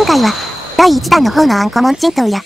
今回は、第1弾の方のアンコモン鎮東や、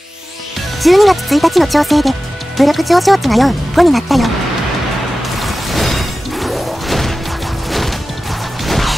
12月1日の調整で、武力上昇値が4、5になったよ。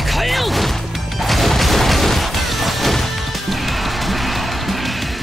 控えよ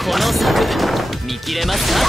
この策見切れますか？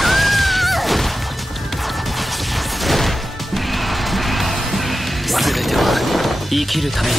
全ては生きるために。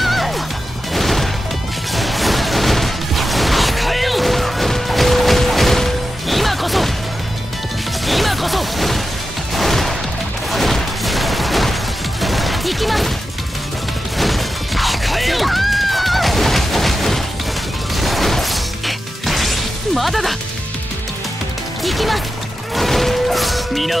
皆生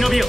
き延びよ。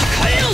控えよ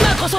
今こそ。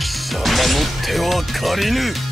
貴様の手は借りぬ。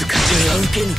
恥ずかしみは受けぬ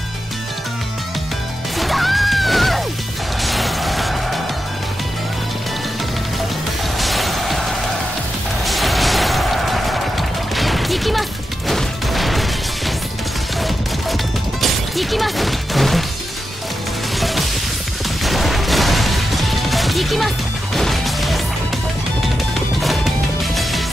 行きます。行きます。行きます。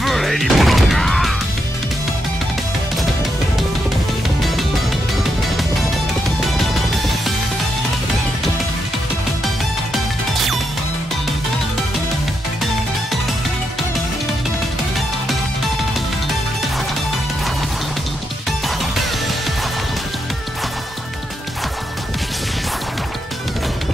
無礼者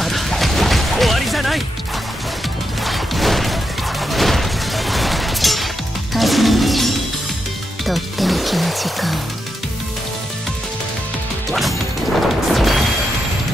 まだ終わりじゃない。始めましょうとっておきの時間を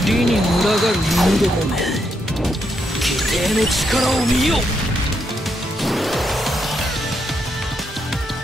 理に群がる。犬どもめ規定の力を見よ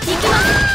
行きます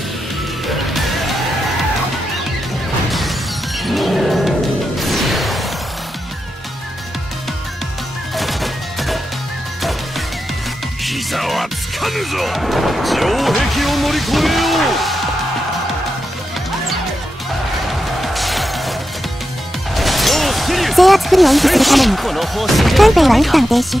力を維持するためには。一旦停止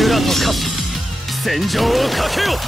ユラ戦場をかけよ。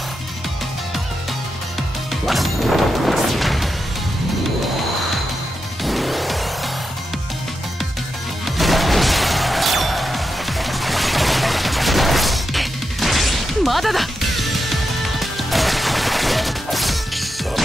貴様の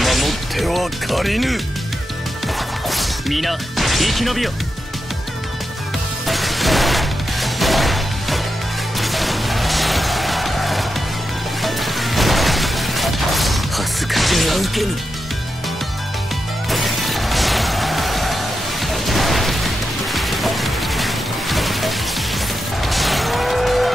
手は借りぬ。皆生き延びよ。恥ずかしが受けぬ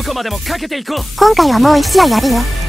どこまでもかけていこう。今回はもう1試合やるよ。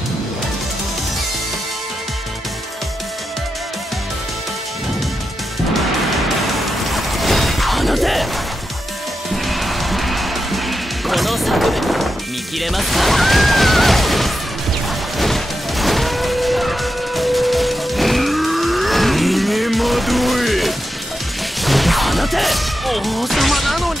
王様なのに。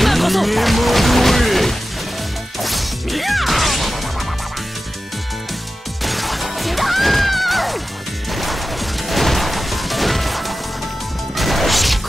今こそ。逃げ惑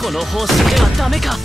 この方針ではダメか。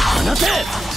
放て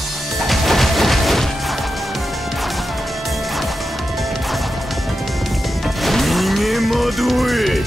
惑え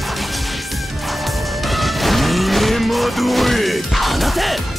逃げ惑え放て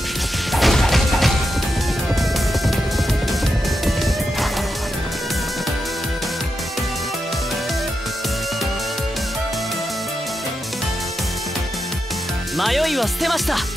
迷いは捨てました。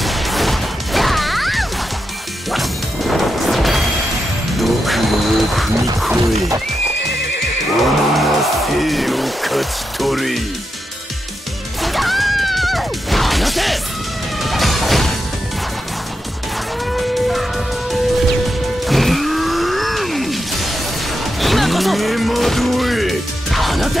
逃げ惑え放て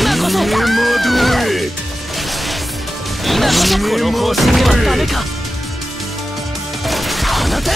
今こそ。逃げ惑え今こそ。この方針ではダメか放て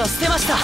は捨てました。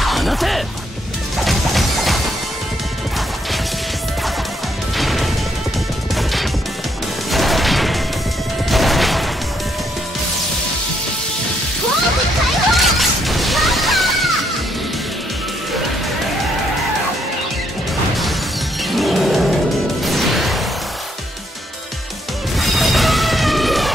放て！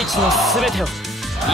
私の最地の全てを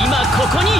今ここに。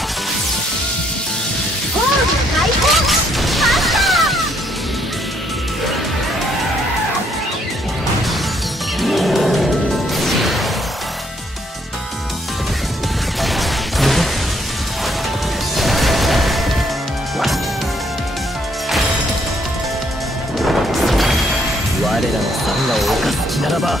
我らの三がならば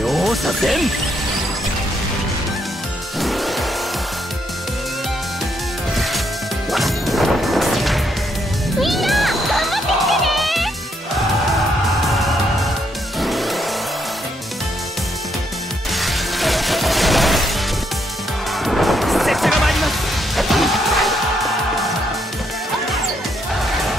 容赦せん。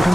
城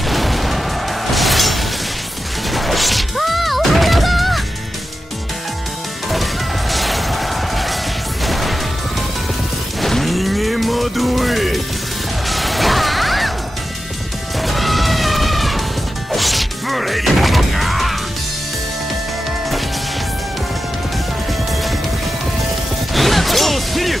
を攻める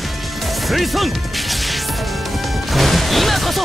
水村今こそ。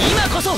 今こそ。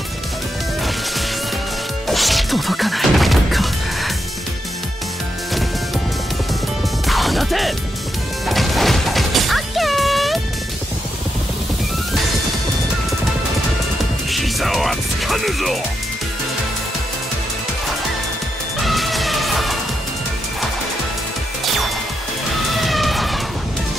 届かないか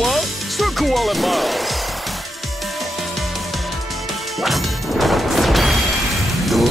る者は救われます毒を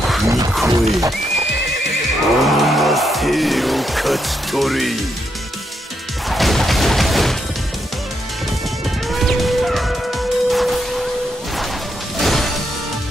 踏み越え己が生を勝ち取れ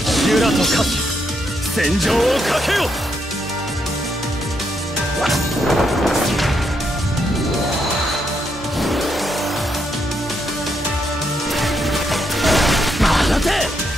修羅と化し戦場をかけよ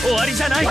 終わりじゃない我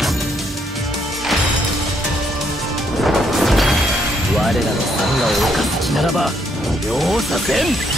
らの三がを犯す気ならば容赦せん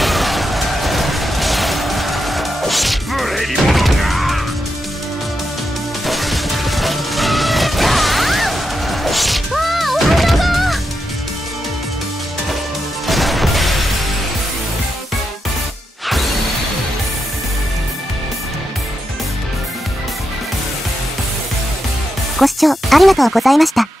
視聴ありがとうございました。